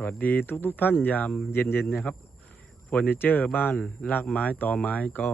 สวัสดีทุกทุกท่านยามเย็นๆนะครับเฟอร์นิเจอร์บ้านลากไม้ตอไม้ก็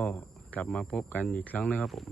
กลับมาพบกันอีกครั้งนะครับผม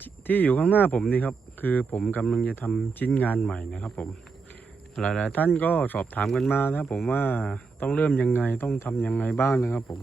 ที่ที่อยู่ข้างหน้าผมนี่ครับ คือผมกำลังจะทำชิ้นงานใหม่นะครับผม หลายๆท่านก็สอบถามกันมานะผมว่าต้องเริ่มยังไงต้องทำยังไงบ้างนะครับผม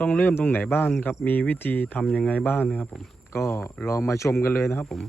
ต้องเริ่มตรงไหนบ้างครับ มีวิธีทำยังไงบ้างนะครับผมก็ลองมาชมกันเลยนะครับผม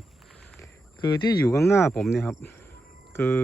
คือที่อยู่ข้างหน้าผมเนี่ยครับ คือ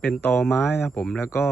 เป็นตอไม้นะครับผมแล้วก็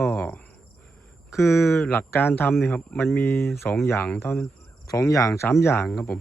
คือหลักการทำเนี่ยครับ มันมีสองอย่างเท่านั้นสองอย่างสามอย่างครับผม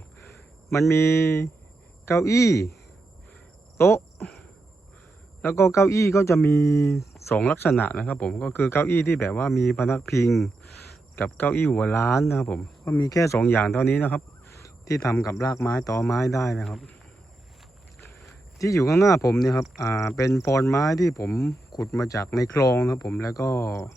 มันมีเก้าอี้ โต๊ะ แล้วก็เก้าอี้ก็จะมีสองลักษณะนะครับ ผมก็คือเก้าอี้ที่แบบว่ามีพนักพิง กับเก้าอี้หัวล้านนะครับผมก็มีแค่สองอย่างเท่านี้นะครับ ที่ทำกับรากไม้ตอไม้ได้นะครับ ที่อยู่ข้างหน้าผมเนี่ยครับ อ่า เป็นพรไม้ที่ผมขุดมาจากในคลองนะครับผม แล้วก็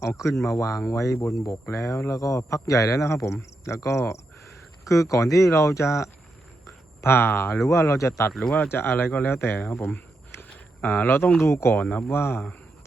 เอาขึ้นมาวางไว้บนบกแล้ว แล้วก็พักใหญ่แล้วนะครับผม แล้วก็คือก่อนที่เราจะผ่าหรือว่าเราจะตัดหรือว่าจะอะไรก็แล้วแต่นะครับผม อ่า เราต้องดูก่อนนะครับว่า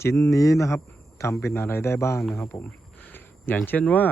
ชิ้นนี้นะครับทำเป็นอะไรได้บ้างนะครับผม อย่างเช่นว่า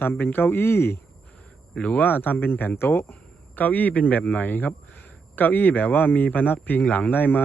ทำเป็นเก้าอี้ หรือว่าทำเป็นแผ่นโต๊ะ เก้าอี้เป็นแบบไหนครับ เก้าอี้แบบว่ามีพนักพิงหลังได้ไหม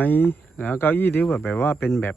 แล้วเก้าอี้ที่แบบแบบว่าเป็นแบบ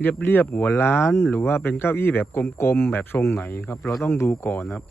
เรียบๆหัวล้าน หรือว่าเป็นเก้าอี้แบบกลมๆแบบทรงไหนครับ เราต้องดูก่อนครับ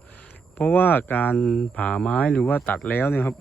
เพราะว่าการผ่าไม้หรือว่าตัดแล้วเนี่ยครับ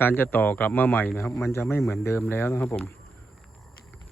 การจะต่อกลับมาใหม่นะครับ มันจะไม่เหมือนเดิมแล้วนะครับผม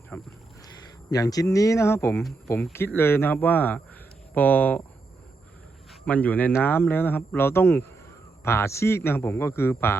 ครับ อย่างชิ้นนี้นะครับผมผมคิดเลยนะครับว่าพอมันอยู่ในน้ำแล้วนะครับ เราต้องผ่าซีกนะครับผมก็คือผ่า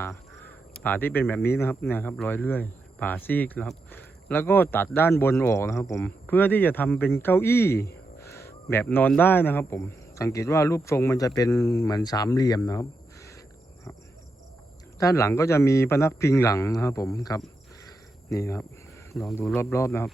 ผ่าที่เป็นแบบนี้นะครับเนี่ยครับรอยเลื่อยผ่าซีกนะครับ แล้วก็ตัดด้านบนออกนะครับผมเพื่อที่จะทำเป็นเก้าอี้ แบบนอนได้นะครับ ผมสังเกตว่ารูปทรงมันจะเป็นเหมือนสามเหลี่ยมนะครับ ด้านหลังก็จะมีพนักพิงหลังนะครับ ผมครับ นี่นครับ ลองดูรอบๆนะครับ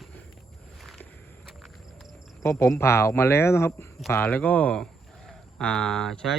พอผมผ่าออกมาแล้วนะครับ ผ่าแล้วก็ ใช้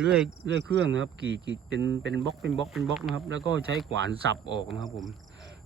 เลื่อยเลื่อยเครื่องนะครับกรีดกรีดเป็นเป็นบล็อกเป็นบล็อกเป็นบล็อกนะครับ แล้วก็ใช้ขวานสับออกนะครับผม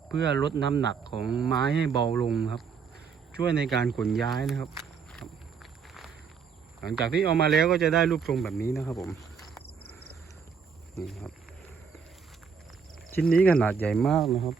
เพื่อลดน้ำหนักของไม้ให้เบาลงครับ ช่วยในการขนย้ายนะครับ หลังจากที่เอามาแล้วก็จะได้รูปทรงแบบนี้นะครับผมนี่ครับ ชิ้นนี้ขนาดใหญ่มากนะครับ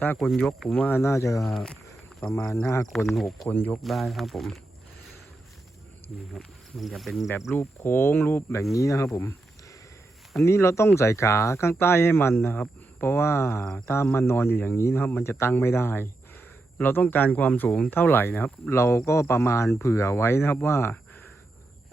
ถ้าคนยกผมว่าน่าจะ ประมาณห้าคนหกคนยกได้ครับผมนี่ครับมันจะเป็นแบบรูปโค้งรูปแบบนี้นะครับผม อันนี้เราต้องใส่ขาข้างใต้ให้มันนะครับ เพราะว่าถ้ามันนอนอยู่อย่างนี้นะครับ มันจะตั้งไม่ได้ เราต้องการความสูงเท่าไหร่นะครับ เราก็ประมาณเผื่อไว้นะครับว่า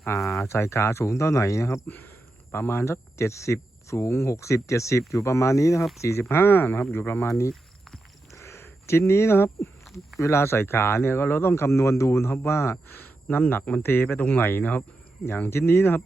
อ่าใส่ขาสูงเท่าไหร่นะครับ ประมาณสักเจ็ดสิบสูงหกสิบเจ็ดสิบอยู่ประมาณนี้นะครับสี่สิบห้านะครับ อยู่ประมาณนี้ ชิ้นนี้นะครับ เวลาใส่ขาเนี่ยก็เราต้องคำนวณดูนะครับว่าน้ำหนักมันเทไปตรงไหนนะครับ อย่างชิ้นนี้นะครับ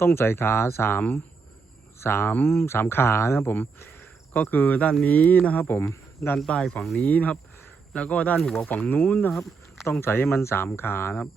ต้องใส่ขาสามสามสามขานะครับผม ก็คือด้านนี้นะครับผมด้านใต้ฝั่งนี้นะครับ แล้วก็ด้านหัวฝั่งนู้นนะครับ ต้องใส่ให้มันสามขานะครับ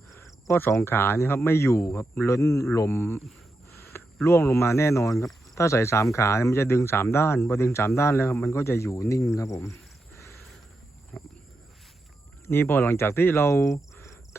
เพราะสองขานี่ครับไม่อยู่ครับล้นลมร่วงลงมาแน่นอนครับ ถ้าใส่สามขาเนี่ยมันจะดึงสามด้านพอดึงสามด้านแล้วครับมันก็จะอยู่นิ่งครับผม นี่พอหลังจากที่เรา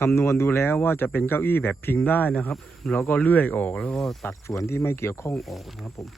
คำนวณดูแล้วว่าจะเป็นเก้าอี้แบบพิงได้นะครับ เราก็เลื่อยออกแล้วก็ตัดส่วนที่ไม่เกี่ยวข้องออกนะครับ ผม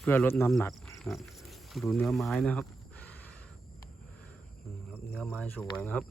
เพื่อลดน้ำหนักนะดูเนื้อไม้นะครับ เนื้อไม้สวยนะครับ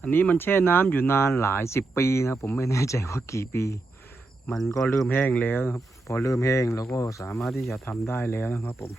อันนี้มันแช่น้ำอยู่นานหลายสิบปีนะครับผมไม่แน่ใจว่ากี่ปี มันก็เริ่มแห้งแล้วนะครับ พอเริ่มแห้งเราก็สามารถที่จะทำได้แล้วนะครับผม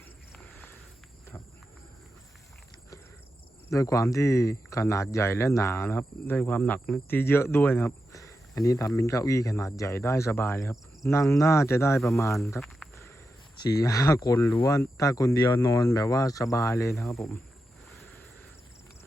ด้วยความที่ขนาดใหญ่และหนานะครับ ด้วยความหนักที่เยอะด้วยนะครับ อันนี้ทำเป็นเก้าอี้ขนาดใหญ่ได้สบายเลยครับ นั่งน่าจะได้ประมาณสักสี่ห้าคนหรือว่าถ้าคนเดียวนอนแบบว่าสบายเลยนะครับผม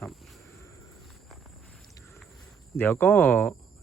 ครับ เดี๋ยวก็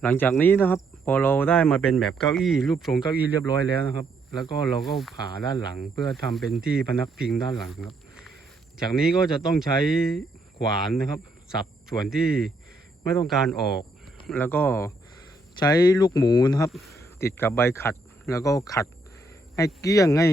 หลังจากนี้นะครับ พอเราได้มาเป็นแบบเก้าอี้รูปทรงเก้าอี้เรียบร้อยแล้วนะครับ แล้วก็เราก็ผ่าด้านหลังเพื่อทำเป็นที่พนักพิงด้านหลังครับ จากนี้ก็จะต้องใช้ ขวานนะครับ สับส่วนที่ไม่ต้องการออก แล้วก็ใช้ลูกหมูนะครับ ติดกับใบขัดแล้วก็ขัดให้เกลี้ยงให้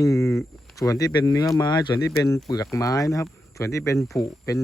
ส่วนที่เป็นเนื้อไม้ ส่วนที่เป็นเปลือกไม้นะครับ ส่วนที่เป็นผุเป็น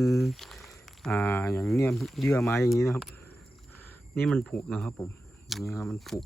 อ่าอย่างเนี้ยเยื่อไม้อย่างนี้นะครับ นี่มันผุนะครับผมนี้ครับมันผุ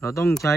เราต้องใช้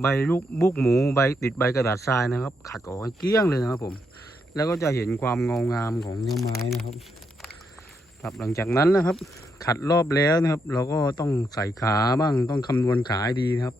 ใบลูกบุกหมูใบติดใบกระดาษทรายนะครับ ขัดออกให้เกลี้ยงเลยนะครับผม แล้วก็จะเห็นความเงางามของเนื้อไม้นะครับครับหลังจากนั้นนะครับ ขัดรอบแล้วนะครับ เราก็ต้องใส่ขาบ้างต้องคำนวณขาให้ดีนะครับ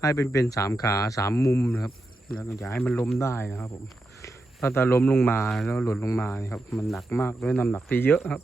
ให้เป็นเป็นสามขาสามมุมนะครับ แล้วก็อย่าให้มันล้มได้นะครับ ผม ถ้าตาล้มลงมาแล้วหล่นลงมาเนี่ยครับ มันหนักมากด้วยน้ำหนักที่เยอะครับ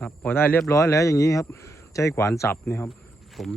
ครับพอได้เรียบร้อยแล้วอย่างนี้ครับ ใช้ขวานสับนะครับ ผม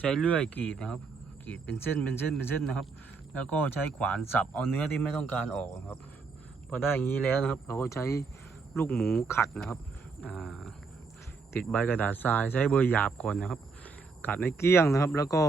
ใช้เลื่อยกรีดนะครับกรีดเป็นเส้นเป็นเส้นเป็นเส้นนะครับ แล้วก็ใช้ขวานสับเอาเนื้อที่ไม่ต้องการออกครับ พอได้อย่างนี้แล้วนะครับ เราก็ใช้ลูกหมูขัดนะครับติดใบกระดาษทรายใช้เบอร์หยาบก่อนนะครับ ขัดในเกลี้ยงนะครับ แล้วก็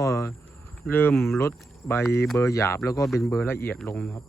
เริ่มลดใบเบอร์หยาบ แล้วก็เป็นเบอร์ละเอียดลงนะครับ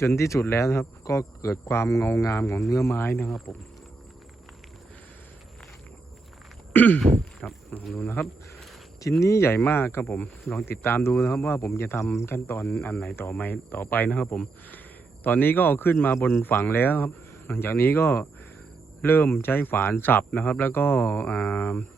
จนที่สุดแล้วนะครับ ก็เกิดความเงางามของเนื้อไม้นะครับผมครับลองดูนะครับ ชิ้นนี้ใหญ่มากครับผม ลองติดตามดูนะครับว่าผมจะทำขั้นตอนอันไหนต่อไปต่อไปนะครับผม ตอนนี้ก็เอาขึ้นมาบนฝั่งแล้วครับ หลังจากนี้ก็เริ่มใช้ฝานสับนะครับ แล้วก็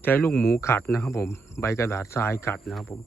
ใช้ลูกหมูขัดนะครับผม ใบกระดาษทรายขัดนะครับผม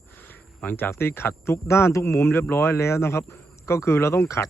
หลังจากที่ขัดทุกด้านทุกมุมเรียบร้อยแล้วนะครับ ก็คือเราต้องขัด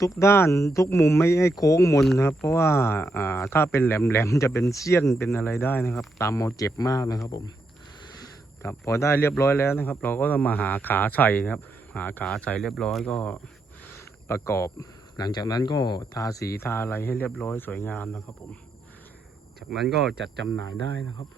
ทุกด้านทุกมุมไม่ให้โค้งมนนะครับ เพราะว่าอ่าถ้าเป็นแหลมๆจะเป็นเสี้ยนเป็นอะไรได้นะครับ ตามมอเจ็บมากนะครับผม ครับพอได้เรียบร้อยแล้วนะครับ เราก็จะมาหาขาใส่ครับ หาขาใส่เรียบร้อยก็ประกอบ หลังจากนั้นก็ทาสีทาอะไรให้เรียบร้อยสวยงามนะครับ ผม จากนั้นก็จัดจำหน่ายได้นะครับ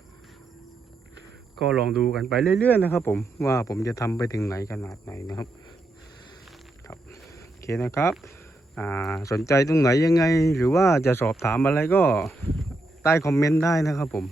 ก็ลองดูกันไปเรื่อยๆนะครับ ผมว่าผมจะทำไปถึงไหนขนาดไหนนะครับ ครับโอเคนะครับสนใจตรงไหนยังไง หรือว่าจะสอบถามอะไรก็ใต้คอมเมนต์ได้นะครับผม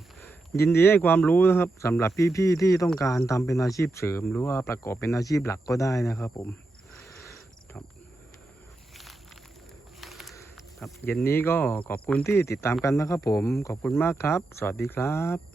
ยินดีให้ความรู้นะครับสำหรับพี่ๆที่ต้องการทำเป็นอาชีพเสริม หรือว่าประกอบเป็นอาชีพหลักก็ได้นะครับ ผมครับครับเย็นนี้ก็ขอบคุณที่ติดตามกันนะครับ ผมขอบคุณมากครับ สวัสดีครับ